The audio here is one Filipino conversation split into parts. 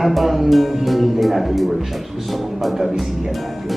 Habang hinihintay natin yung workshops, gusto kong pagkabisihan natin.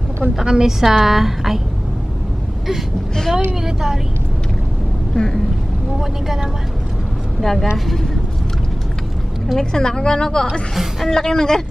Pupunta kami sa... Ay. Ikaw yung military. Mm Bukunin ka naman. Gaga. Alexa, nakagano ko. Ang laki ng gan...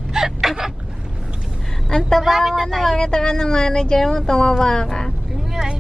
Ang taba mo na makita ka ng manager mo, tumaba ka. Yun nga eh.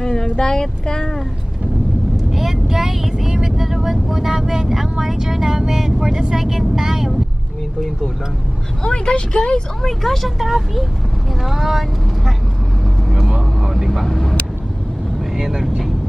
Ay, nag-diet ka. Ayan guys, i-meet na naman po namin ang manager namin for the second time. Huminto yung tulang. Oh my gosh guys! Oh my gosh, ang traffic! Ganon. Mo, o, di ba? May energy.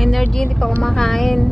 Energy, hindi pa kumakain.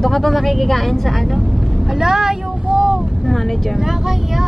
Doon ka pa makikikain sa ano? Hala, ayoko! Manager. Nakakahiya.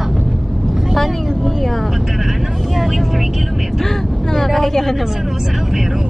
Paano yung hiya? Pagkaraan ng 2.3 kilometro, Nakakahiya sa naman. Rosa Alvero.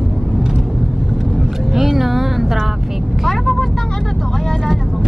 Ayun na, ang traffic. Parang papuntang ano to, kaya lalamang.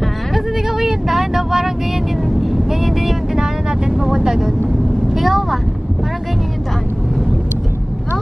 Ha? Kasi tingnan mo yung daan, no? parang ganyan din, ganyan din yung dinaanan natin pumunta doon. Tingnan mo ma, parang ganyan yung daan. No?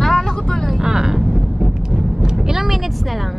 Naalala ko tuloy. Ah. Ilang minutes na lang?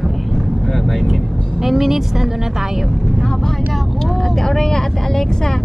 Ah, 9 minutes. 9 minutes, nandun na tayo. Nakabahan na ako. Ate Aurea, Ate Alexa,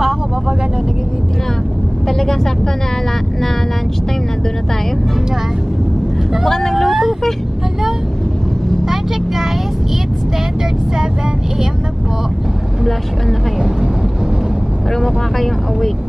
Pa ako kapag ano, nagigiti. na talagang sakto na, la, na lunchtime, nandun na tayo. Na. Baka nagluto pa eh. Hala. Time check guys, it's 10.37 a.m. na po. Blush on na kayo. Para mukha kayong awake.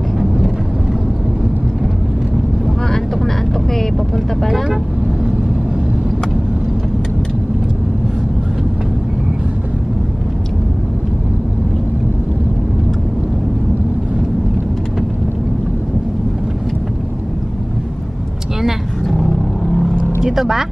Mukha antok na antok eh. Papunta pa lang. Yan na. Dito ba?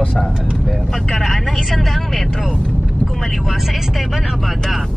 Rosa Alvero. Pagkaraan ng isandahang metro, kumaliwa sa Esteban Abada.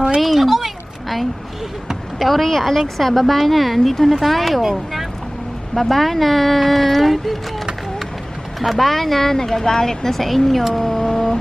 Oy. Oh Ay. Ate Aurea, Alexa, baba na. Andito na tayo. Baba na. Baba na. Nagagalit na sa inyo.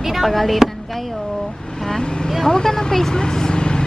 Papagalitan kayo. Ha? Oh, huwag ka ng face mask.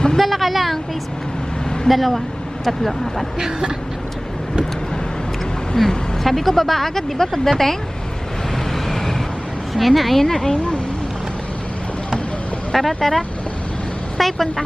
Magdala ka lang. Face Dalawa. Tatlo. Apat. hmm. Sabi ko baba agad, di ba? Pagdating. Ayan na, ayan na, ayan na. Tara, tara. Tayo punta.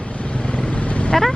Tara.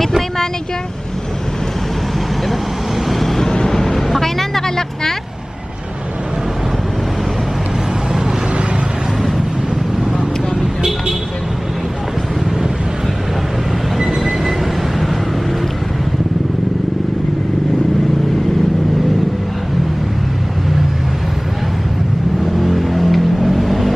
Meet my manager. Okay na, nakalock na?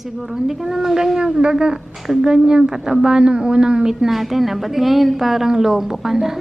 Siguro, hindi ka naman ganyan, gaga, kaganyan kataba nung unang meet natin. Ah, ba't ngayon parang lobo ka na?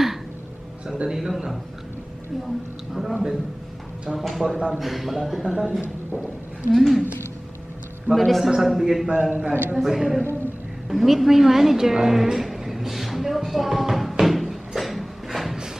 Sandali lang na. Marami. Tsaka komportable. Malapit na tayo. Hmm. Baka Bilis nasa Miguel pa tayo. Meet my manager.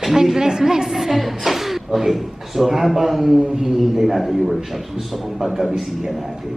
Ay, bless, bless. Okay, so habang hinihintay natin yung workshops, gusto kong pagkabisihan natin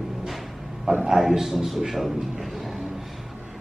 pag-ayos ng social media.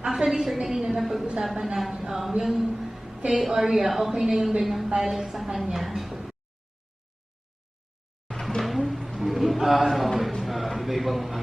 Actually, sir, kanina na pag-usapan na um, yung kay Oria, okay na yung ganyang pilot sa kanya. Ah, ano. Ah, iba-ibang angle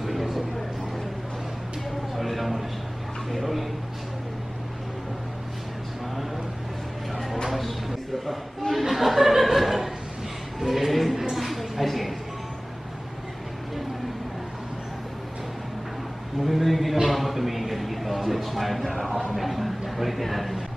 จะเอาคอกเมนต์มาบริกาน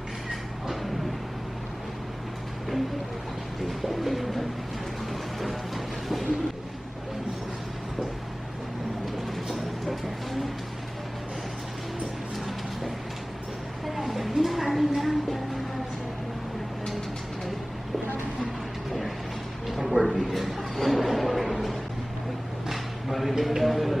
Thank you.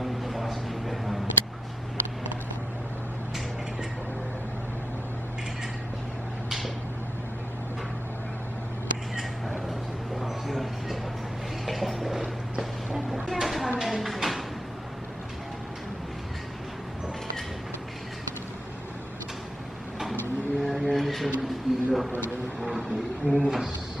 Yung mas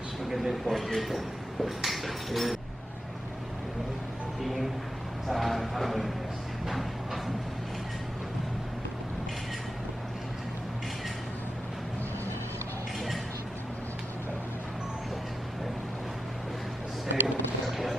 mas maganda yung portrait. Eh, Tingin sa camera.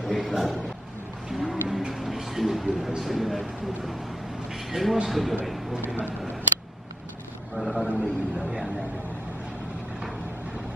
Wait lang. Studio. May mga studio rin. Movie mat ka lang. Para ka nang may ilaw. Ayan, ayan.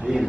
Ayun.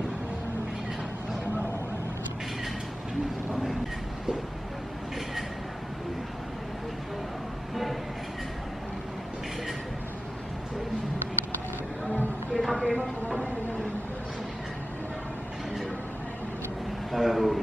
Taro.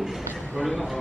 Rolling ako.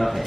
Okay.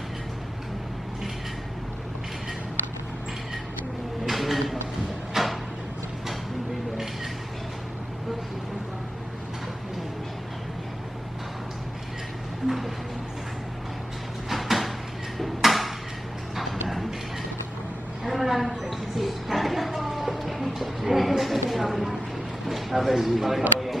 Sabay, Pakita ko yung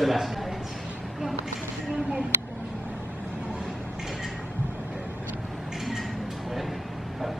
the last. Okay. Cut.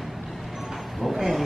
Okay.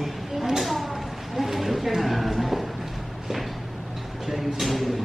Siya yung sinunod.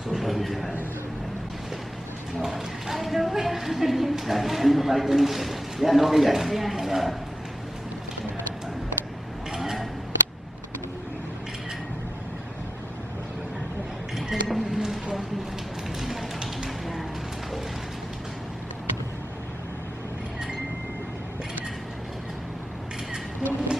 Social media manager. No. Yan, ano ba nito? Yan, okay yan Ah.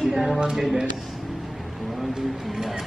Dito naman kay Bes. One, two, three. Yan.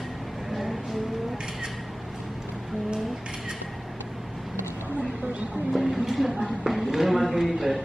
Dito naman kay Ted.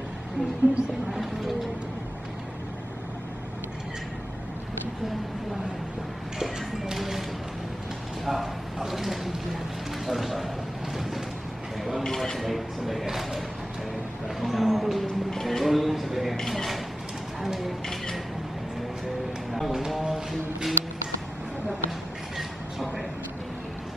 Ah, ako. Sorry. Okay, one more sabay, sabay kayo. Okay, tapos na. Okay, roll yung sabay kayo. One. Okay.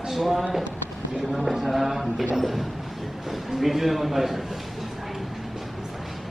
Last one. Dito naman sa... Video naman tayo, sir.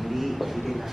Hindi, hindi na.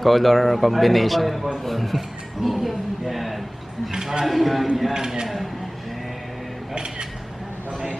Color combination. Yan. Yan, yan, yan, yan. And cut. Okay.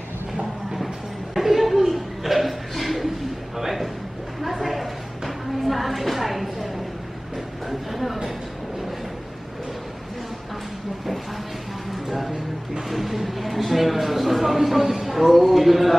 Okay?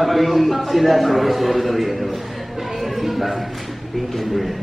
Pink sila, sorry, sorry yun. ano. Diba? Pink and red.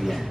Ayan.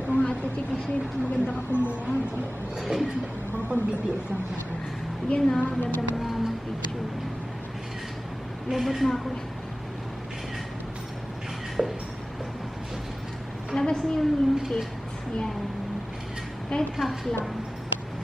Ito nga ate Chi kasi maganda ka kumuha. Ang pang BTS lang sa akin. Sige na, ganda mo na mag-picture. Labot na ako. Labas niyo yung, yung tips. Yan. Kahit half lang.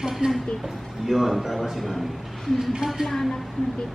Half ng tip. Yun, tama si Mami. Hmm, half lang anak ng tip.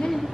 Ganun.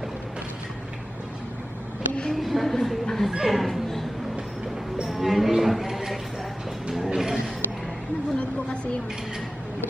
Nabunod ko kasi yung sa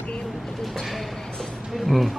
akin naman.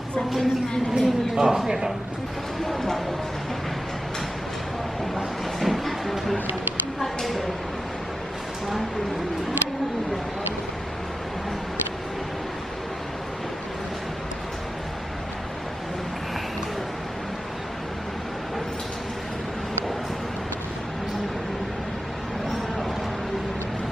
Oh, ito.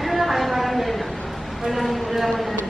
Ano lang kayo, parang yan lang. Walang, walang, walang.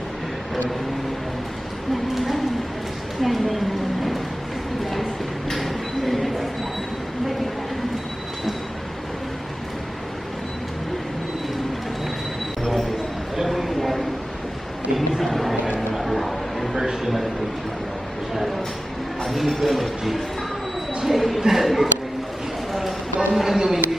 Yan, yan, yan.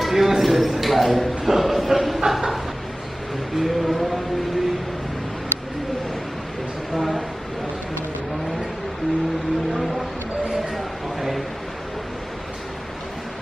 If you want to be- Isa pa. One, two, Okay.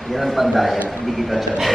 Yan ang pandaya. Hindi kita chat.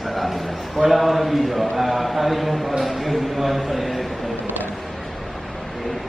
sa camera. Wala ako ng video. Ah, kali yung parang yung ginawa niyo pala yung ipagtutuan. Okay.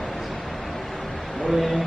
Rolling.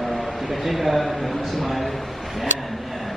Ah, chika-chika. Smile. Yan, yan.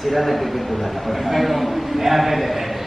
Sila nagpipintuhan ako. Pero, ayan, pwede, pwede.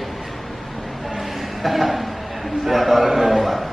Sila tawag mo ba?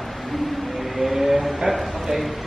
Eh. Okay.